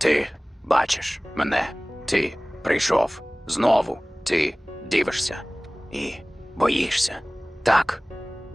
Ти бачиш мене. Ти прийшов знову. Ти дивишся і боїшся. Так,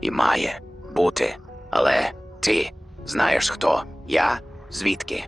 і має бути. Але ти знаєш хто? Я звідки?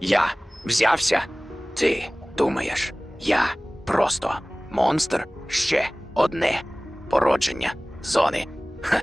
Я взявся. Ти думаєш, я просто монстр ще одне породження зони. Ха.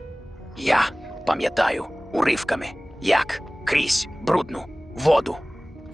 Я пам'ятаю уривками, як крізь брудну воду.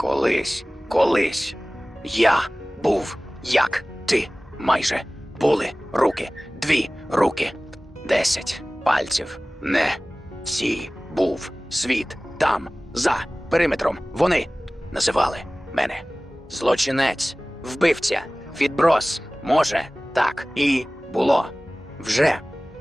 Колись, колись я був як ти. Майже були руки, дві руки, десять пальців. Не всі був світ там, за периметром. Вони називали мене злочинець, вбивця, відброс. Може, так і було. Вже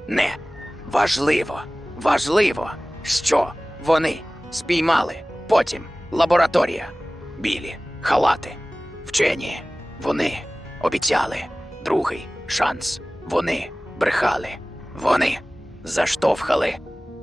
не важливо. Важливо, що вони спіймали. Потім лабораторія, білі халати, вчені. Вони обіцяли другий шанс. Вони брехали. Вони заштовхали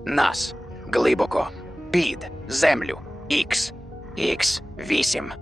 нас глибоко під землю. Ікс, Ікс 8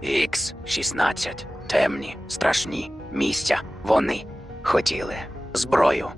Ікс 16 Темні, страшні місця. Вони хотіли зброю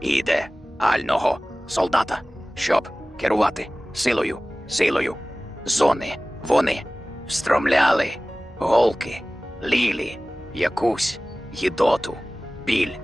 ідеального солдата, щоб керувати силою, силою зони. Вони встромляли голки, лілі, якусь гідоту, біль.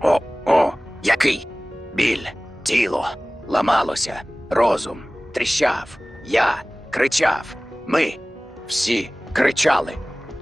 О, о, який біль, тіло ламалося, розум тріщав, я кричав, ми всі кричали.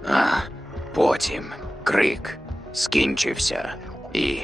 А потім крик скінчився і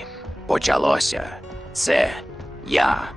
почалося. Це я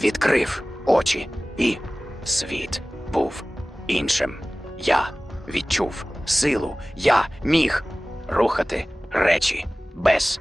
відкрив очі, і світ був іншим. Я відчув силу, я міг рухати речі без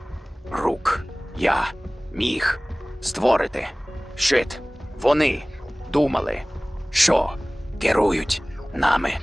рук. Я міг створити щит. Вони думали, що керують нами,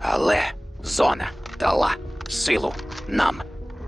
але зона дала силу нам.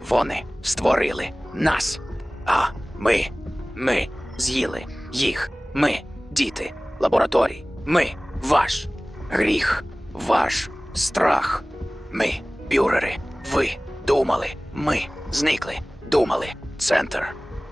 Вони створили нас. А ми, ми з'їли їх. Ми діти лабораторій. Ми ваш гріх, ваш страх. Ми бюрери. Ви думали. Ми зникли. Думали. Центр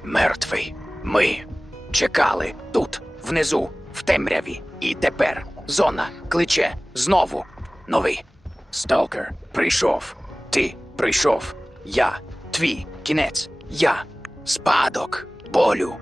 мертвий. Ми чекали тут, внизу, в темряві. І тепер зона кличе знову. Новий Сталкер прийшов. Ти прийшов. Я твій кінець. Я спадок болю.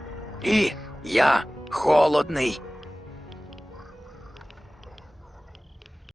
І я холодний